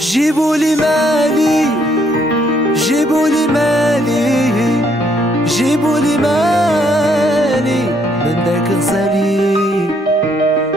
جيبوا لي مالي جيبوا لي مالي جيبوا لي مالي. من ذاك غزالي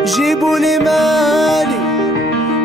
جيبوا لي مالي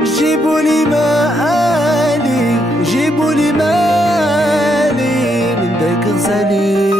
جيبوا لي مالي جيبوا لي مالي. من ذاك غزالي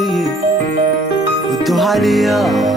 ودوها عليا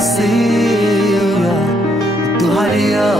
البوليسية ودوها عليا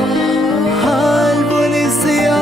آه البوليسية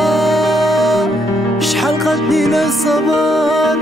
شحال قدينا الصبر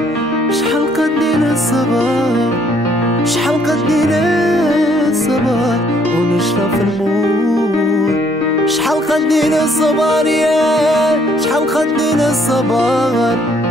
شحال قدينا الصبر شحال قدينا الصبر. ونشرب في المول. شحال قدينا الصبر يا شحال قدينا الصبر.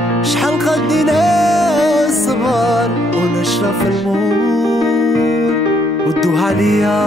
ودوها عليا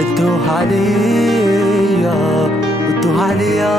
ادوها عليا ودوها عليا.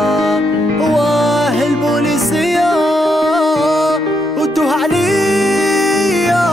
واه البوليسية ودوها عليا.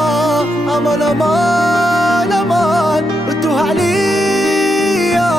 أمان أمان أمان. ودوها عليا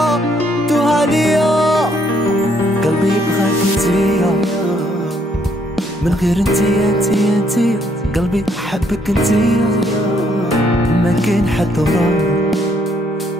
ودوها عليا. قلبي بغاك انتيا. من غير انتيا انتيا انتيا. قلبي حبك انتيا. ما غير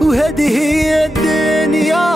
وهذه هي الدنيا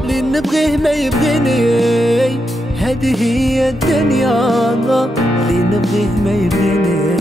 اللي نبغيه ما يبغيني. هذه هي الدنيا اللي نبغيه ما يبغيني.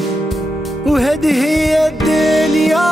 وهذه هي الدنيا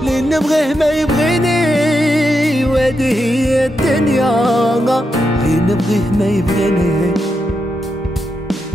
اللي نبغيه ما يبغيني. وهذه هي الدنيا اللي نبغيه ما يبغيني.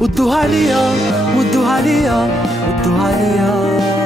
ودوها عليا ودوها عليا ودوها عليا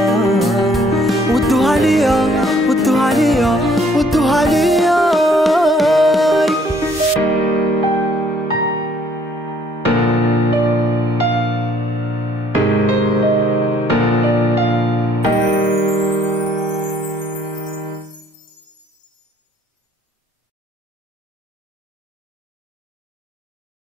عليا ودوها عليا ودوها عليا.